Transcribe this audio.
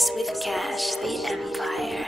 With Cash the Empire.